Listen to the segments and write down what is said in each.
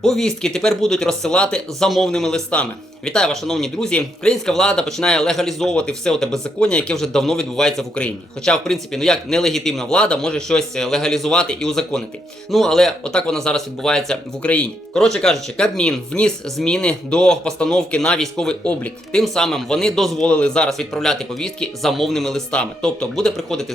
Повістки тепер будуть розсилати замовними листами. Вітаю вас, шановні друзі. Українська влада починає легалізовувати все те беззаконня, яке вже давно відбувається в Україні. Хоча, в принципі, ну як нелегітимна влада може щось е, легалізувати і узаконити. Ну але отак вона зараз відбувається в Україні. Коротше кажучи, Кабмін вніс зміни до постановки на військовий облік. Тим самим вони дозволили зараз відправляти повістки замовними листами. Тобто буде приходити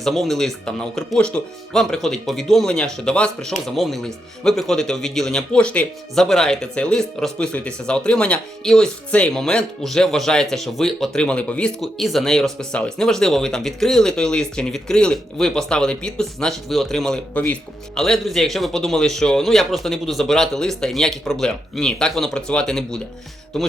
замовний лист там на Укрпошту. Вам приходить повідомлення, що до вас прийшов замовний лист. Ви приходите у відділення пошти, забираєте цей лист, розписуєтеся за отримання, і ось в цей момент уже вважається, що ви отримали повістку і за неї розписались. Неважливо, ви там відкрили той лист чи не відкрили. Ви поставили підпис, значить ви отримали повістку. Але, друзі, якщо ви подумали, що ну я просто не буду забирати листа і ніяких проблем. Ні, так воно працювати не буде. Тому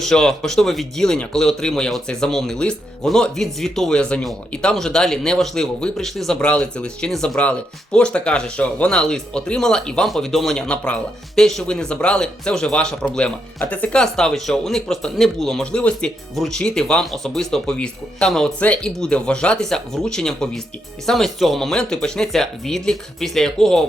що поштове відділення, коли отримує оцей замовний лист, воно відзвітовує за нього. І там уже далі неважливо, ви прийшли, забрали цей лист чи не забрали. Пошта каже, що вона лист отримала і вам повідомлення направила. Те, що ви не забрали, це вже ваша проблема. А ТЦК ставить, що у них просто не було можливості вручити вам особисто повістку. Саме оце і буде вважатися врученням повістки. І саме з цього моменту і почнеться відлік, після якого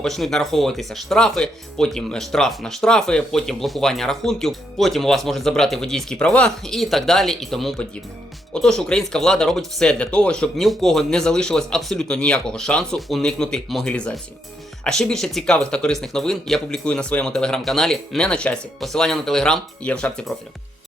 почнуть нараховуватися штрафи, потім штраф на штрафи, потім блокування рахунків, потім у вас можуть забрати водійські права і так далі, і тому подібне. Отож, українська влада робить все для того, щоб ні у кого не залишилось абсолютно ніякого шансу уникнути могилізації. А ще більше цікавих та корисних новин я публікую на своєму телеграм-каналі не на часі. Посилання на телеграм є в шапці профілю.